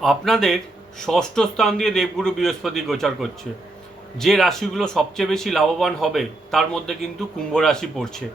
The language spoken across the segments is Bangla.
আপনাদের ষষ্ঠ স্থান দিয়ে দেবগুরু বৃহস্পতি গোচার করছে। যে রাশিগুলো সবচেয়ে বেশি লাভবান হবে, তার মধ্যে কিন্তু কুম্ভ রাশি পড়ছে।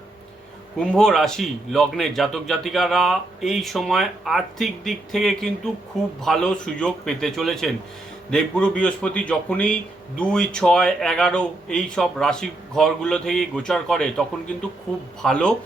কুম্ভ রাশি লগ্নের জাতক জাতিকারা এই সময় আর্থিক দিক থেকে কিন্তু খুব ভালো সুযোগ পেতে চলেছেন। দেবগুরু বৃহস্পতি যখনই দুই, ছয়, এগারো এই সব রাশি ঘরগুলো থেকে গোচার করে, তখন কিন্তু খুব ভালো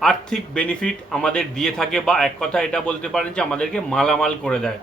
আর্থিক বেনিফিট আমাদের দিয়ে থাকে বা এক কথা এটা বলতে পারেন যে আমাদেরকে মালামাল করে দেয়।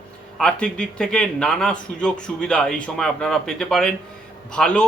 আর্থিক দিক থেকে নানা সুযোগ সুবিধা এই সময় আপনারা পেতে পারেন। ভালো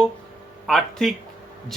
আর্থিক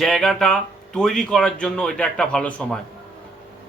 জায়গাটা তৈরি করার জন্য এটা একটা ভালো সময়।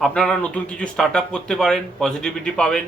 আপনারা নতুন কিছু স্টার্ট আপ করতে পারেন পজিটিভিটি পাবেন।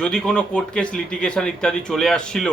যদি কোনো কোর্ট কেস লিটিগেশন ইত্যাদি চলে আসছিল,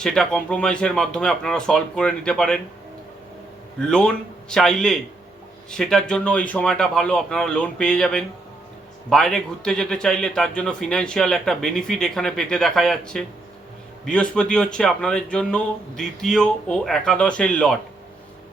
সেটা কম্প্রোমাইজের মাধ্যমে আপনারা সলভ করে নিতে পারেন। লোন চাইলে সেটার জন্য এই সময়টা ভালো, আপনারা লোন পেয়ে যাবেন। বাইরে ঘুরতে যেতে চাইলে তার জন্য ফিনান্সিয়াল একটা বেনিফিট এখানে পেতে দেখা যাচ্ছে। বৃহস্পতি হচ্ছে আপনাদের জন্য দ্বিতীয় ও একাদশের লট।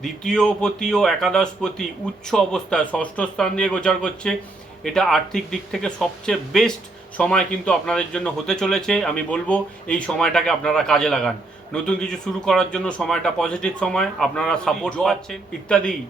দ্বিতীয় পতি ও একাদশপতি উচ্চ অবস্থায় ষষ্ঠ স্থান দিয়ে গোচার করছে। এটা আর্থিক দিক থেকে সবচেয়ে বেস্ট সময় কিন্তু আপনাদের জন্য হতে চলেছে। আমি বলব এই সময়টাকে আপনারা কাজে লাগান। নতুন কিছু শুরু করার জন্য সময়টা পজিটিভ সময় আপনারা সাপোর্ট পাচ্ছেন। ইত্যাদি।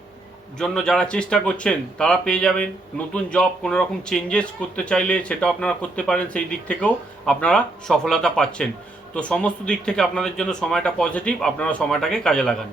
জন্য যারা চেষ্টা করছেন, তারা পেয়ে যাবেন। নতুন জব কোনো রকম চেঞ্জেস করতে চাইলে সেটা আপনারা করতে পারেন। সেই দিক থেকেও আপনারা সফলতা পাচ্ছেন। তো সমস্ত দিক থেকে আপনাদের জন্য সময়টা পজিটিভ আপনারা সময়টাকে কাজে লাগান।